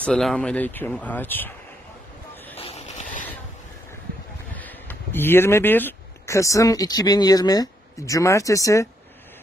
Selamun Aleyküm ağaç. 21 Kasım 2020 Cumartesi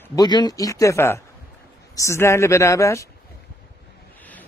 bugün ilk defa sizlerle beraber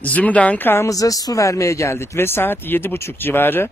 Zümrüt Ankamıza su vermeye geldik ve saat 7.30 civarı.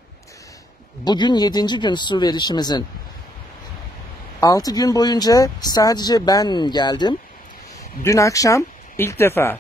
Bugün 7. gün su verişimizin. 6 gün boyunca sadece ben geldim. Dün akşam ilk defa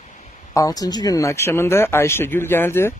6. günün akşamında Ayşegül geldi.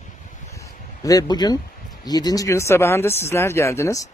Ve bugün 7. gün sabahında sizler geldiniz.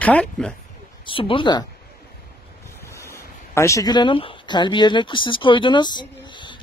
Kalp mi? Su burada. Ayşegül Hanım kalbi yerine siz koydunuz.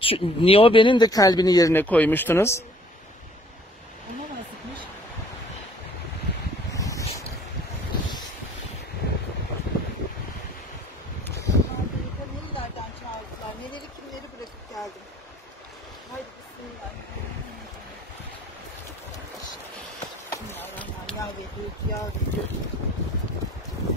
Şu- Niobe'nin de kalbini yerine koymuştunuz. Ona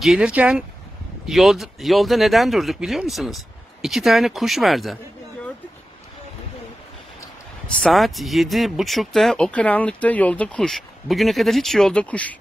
Gelirken yolda, yolda neden durduk biliyor musunuz? İki tane kuş vardı. Saat yedi buçukta o karanlıkta yolda kuş. Bugüne kadar hiç yolda kuş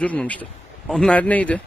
durmamıştı. Onlar neydi?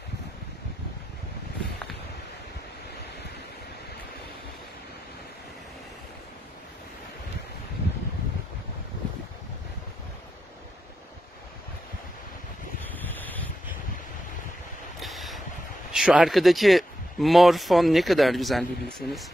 Şu arkadaki mor fon ne kadar güzel biliyorsunuz.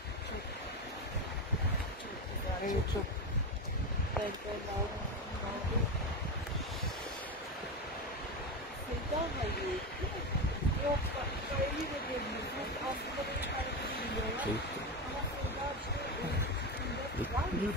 Doldum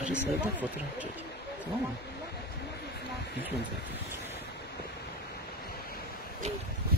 Arasında fotoğraf çek. Tamam mı? Önce zaten.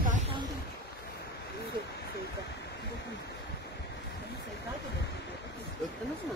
Zaten de İyi Sevda. Bakın. Ama Sevda da bakıyor. Öptünüz mü?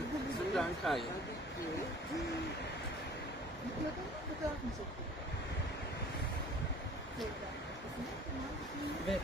Sevda. Ve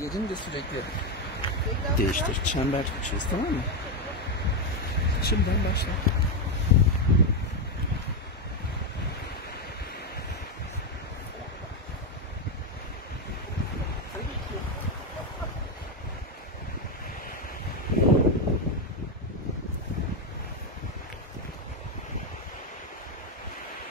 yerini de sürekli değiştir. Çember çiz tamam mı? Şimdiden başla.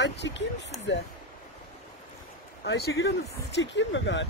Ben çekeyim size? Ayşegül Hanım sizi çekeyim mi ben?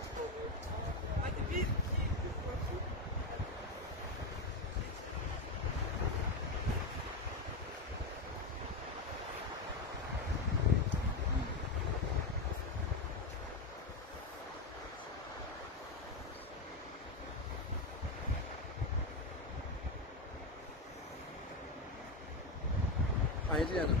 Hayriye Hanım.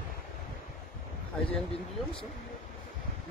Hayriye Hanım beni duyuyor musun?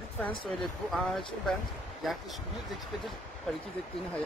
Lütfen söyle bu ağacın ben yaklaşık bir dakikadır hareket ettiğini hay-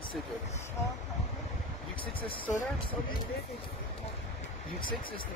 hissediyorum. Yüksek sesle söyler misin? Yüksek sesle.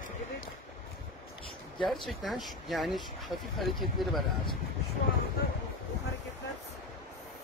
Gerçekten şu, yani şu hafif hareketleri var ağacın. Şu anda o, o hareketler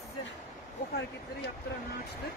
size o hareketleri yaptıran ağaçtır.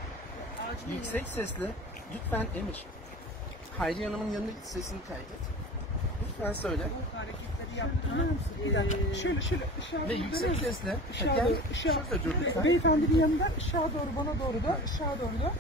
Ağacın Yüksek sesle lütfen Emir. Hayriye Hanım'ın yanına git sesini kaydet. Lütfen söyle. bu hareketleri yaptıran e, dakika. Şöyle şöyle ışığa Ve doğru yüksek sesle. Gel, doğru, dur lütfen. Beyefendinin yanında ışığa doğru, bana doğru da, ışığa doğru da,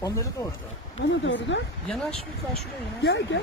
Onları da orada. bana doğru da. Yanaş lütfen şuraya yanaş. Gel gel.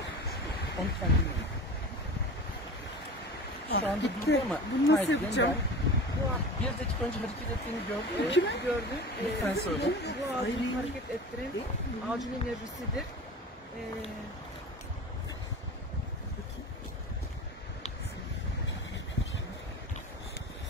Onu kendin yap. Şu anda gitti. ama. Bunu nasıl yapacağım? Bir dakika önce hareket ettiğini gördün mü? Kime? Gördüm. Ee, Lütfen söyle. Bu ağacın hareket ettiren ağacın enerjisidir. Ee,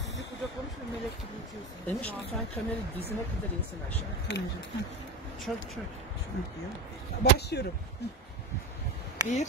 sizi kucaklamış ve melek gibi şu anda. lütfen kamera dizine kadar insin aşağı. Çök çök. Başlıyorum. Bir,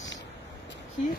iki,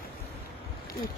üç.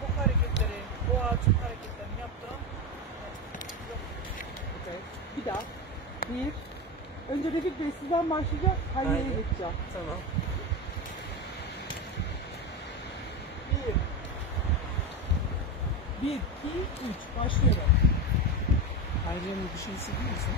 Bu hareketleri, bu ağacın hareketlerini yaptıran Bir daha. Bir. Önce Refik Bey sizden başlayacağım. Hayyeye Aynen. geçeceğim. Tamam. 3 başlıyorum. Ayrıca bir şey hissediyor musun?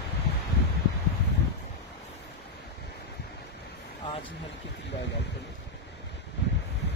Ağacın hareketiyle alakalı.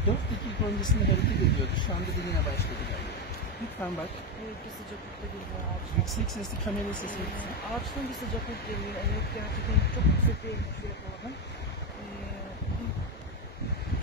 4 dakika öncesinde hareket ediyordu. Şu anda da yine başladı galiba. Lütfen bak. Evet bir sıcaklıkta geliyor ağaçtan. Yüksek sesli kamera sesi. Ee, ağaçtan bir sıcaklık geliyor. Evet gerçekten çok yüksek bir şey yakaladım. Ee,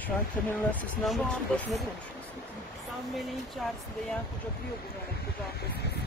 şu an kameralar sesini almak için boşuna konuşuyorsun. Sen meleğin içerisinde yan kocaklıyor bu böyle edeceğim.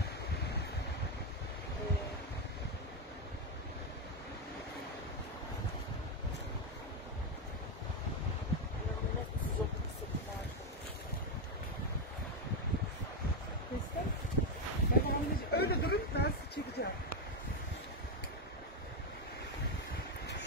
Öyle durun ben sizi çekeceğim.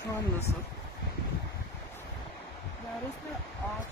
Şu an nasıl? Ya resmen ağaç.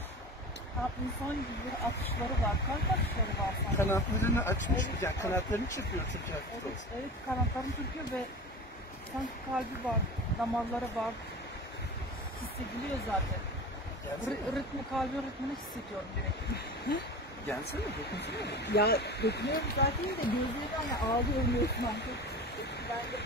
Tam insan gibi atışları var. Kalp atışları var sanki. Kanatlarını açmış. Evet. Ya kanatlarını çırpıyor çünkü Evet, olsun. evet kanatlarını çırpıyor ve sanki kalbi var, damarları var. Hissediliyor zaten. Gelsene. R- ritmi, kalbin ritmini hissediyorum direkt. Gelsene. Dokunsana. Ya bekliyorum zaten de gözleri hani ağlıyorum resmen. Çok- Ben de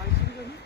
Ayşegül Hanım.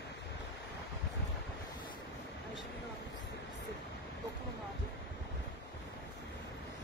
Ayşegül Hanım size hisset. Dokunun abi.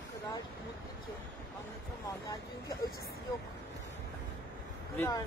O kadar mutlu ki anlatamam. Yani dünkü acısı yok. O Ve-.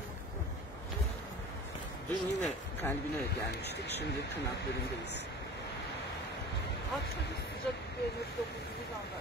Dün yine kalbine gelmiştik. Şimdi kanatlarındayız. Akşam bir sıcaklık ve net dokunduğunuz anda.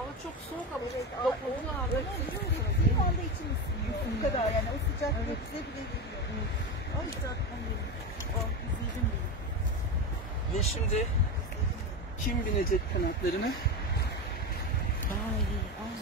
Ama çok soğuk ama dokunduğu anda hissediyorsunuz. Bir anda içim ısınıyor. Bu kadar yani o sıcaklık bize bile geliyor. Ay zaten benim. Oh izledim benim. Ve şimdi kim binecek ay ay ay.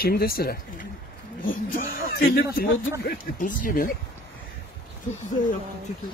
Kimde sıra? Elim oldu böyle. Buz gibi. Çok güzel yaptın çekim.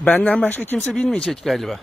Benden başka kimse bilmeyecek galiba. Yok.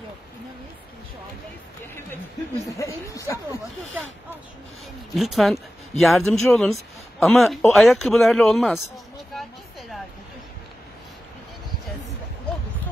Lütfen yardımcı olunuz. Ama o ayakkabılarla olmaz.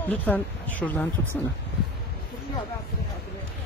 Lütfen şuradan tutsana.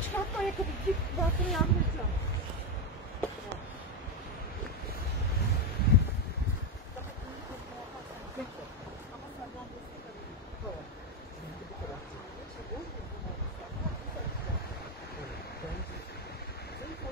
Çıkartma ayakkabı. Git ben sana yardım edeceğim.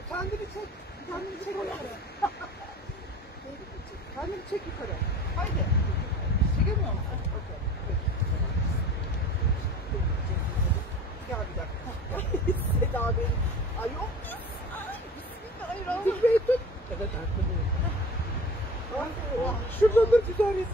Kendini çek. Kendini çek yukarı. Kendini çek yukarı. Haydi. Çekemiyor musun? Okey. Gel bir dakika. Seda benim. Ay yok. Ay bismillahirrahmanirrahim. Tut bey tut. Evet arkadayım. Şurada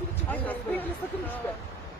resmini çekeceğiz. Bekle sakın düşme.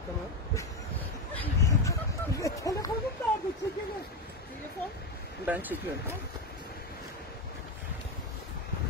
Tamam. Telefonum nerede? Çekelim. Telefon. Ben çekiyorum.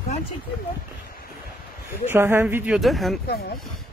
Ben çekeyim mi? Şu an hem videoda hem Tamam.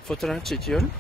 fotoğraf çekiyorum.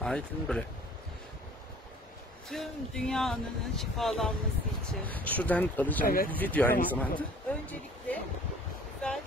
Aydın bre. Tüm dünyanın şifalanması için Şuradan alacağım Evet, video aynı tamam. zamanda. öncelikle güzel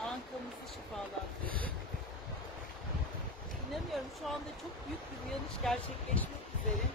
ankamızı şifalandırdık. İnanıyorum şu anda çok büyük bir uyanış gerçekleşmek üzere.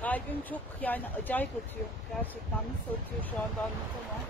Kalbim çok yani acayip atıyor. Gerçekten nasıl atıyor şu anda anlatamam.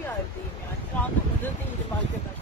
bir yerdeyim yani. Burada değilim arkadaşlar.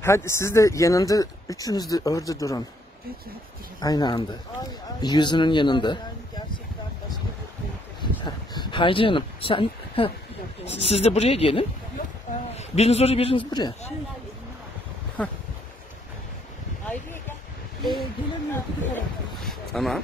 Hadi siz de yanında üçünüz de orada durun. Peki hadi girelim. Aynı anda. Ay, ay, Yüzünün yanında. Yani gerçekten başka bir boyuta. Haydi Hanım sen heh, siz de buraya gelin. Biriniz oraya biriniz buraya. Hayriye gel. Ee, gelemiyor. Tamam.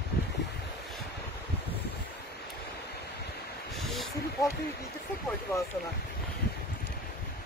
Paltoyu giydirsek mi acaba sana?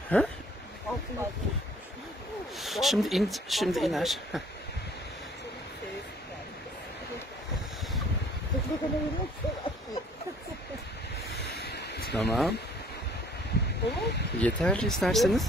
Ha? Altın Şimdi in, şimdi iner. Heh. Tamam. Yeterli isterseniz.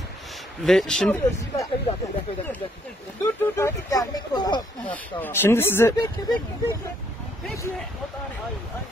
Ve şimdi. Dur, dur, dur. Hadi gelmek kolay. Tamam. şimdi size Bekle, bekle, bekle. Bekle. Ay, ay.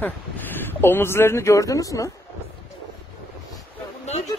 omuzlarını gördünüz mü? Bunlar ikisi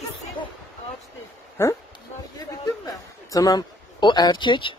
ağaç değil. Ha? Bunlar mi? Tamam. O erkek.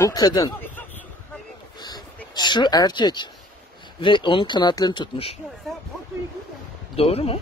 Bu kadın. Şu erkek. Ve onun kanatlarını tutmuş. Doğru mu?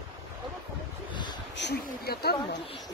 Şu yatar mı?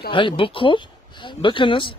Hayır bu kol. Bakınız.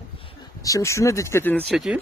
Şimdi şuna dikkatinizi çekeyim.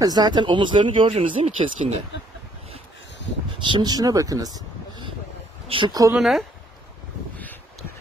Zaten omuzlarını gördünüz değil mi keskinliği? Şimdi şuna bakınız. Şu koluna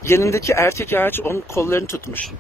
yanındaki erkek ağaç onun kollarını tutmuş.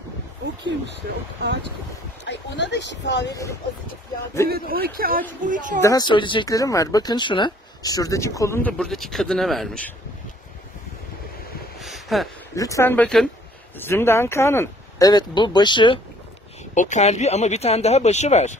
O kim işte? O ağaç kim? Ay ona da şifa verelim azıcık ya. Evet, o iki ağaç, bu iki ağaç. Daha söyleyeceklerim var. Bakın şuna. Şuradaki kolunu da buradaki kadına vermiş. Ha, lütfen bakın. Zümdan Khan'ın. Evet bu başı. O kalbi ama bir tane daha başı var.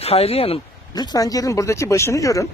Hayriye Hanım. Lütfen gelin buradaki başını görün.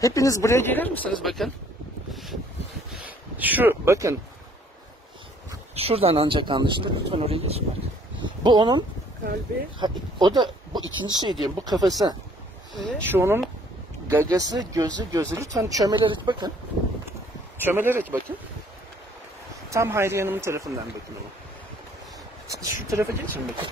Hepiniz buraya gelir misiniz bakın. Şu bakın. Şuradan ancak anlaşılır. Lütfen oraya geçin bak. Bu onun Kalbi. O da bu ikinci şey diyeyim bu kafası. Evet. Şu onun gagası, gözü, gözü. Lütfen çömelerek bakın. Çömelerek bakın. Tam Hayriye Hanım'ın tarafından bakın ama. Şu tarafa geçin bakın.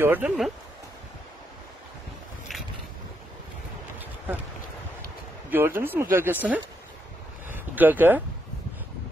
Gördün mü? Gördünüz mü gagasını? Gaga,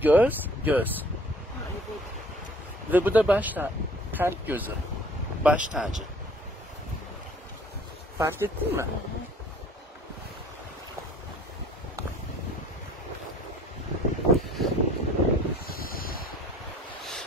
göz, göz. Ve bu da baş kalp gözü. Baş tacı. Fark ettin mi?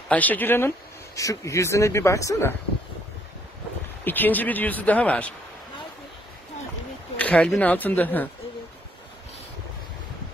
Ayşegül Hanım şu yüzüne bir baksana. İkinci bir yüzü daha var. Kalbin altında. Ha. Evet.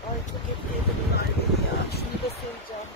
Ay çok etkiledi bunlar beni ya. Şunu da seveceğim.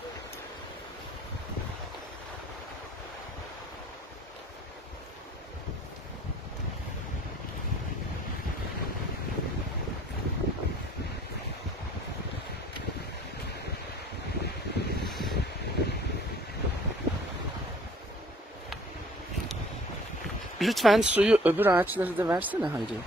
Lütfen suyu öbür ağaçlara da versene Hayri.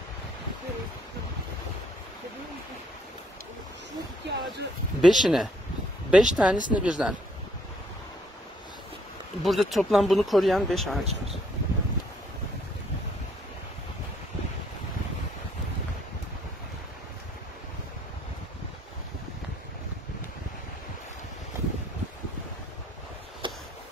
Beşine. Beş tanesine birden. Burada toplam bunu koruyan beş ağaç var.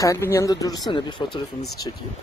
Kalbin yanında dursana bir fotoğrafımızı çekeyim.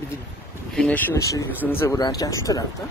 Bir de güneşin ışığı yüzünüze vurarken şu tarafta.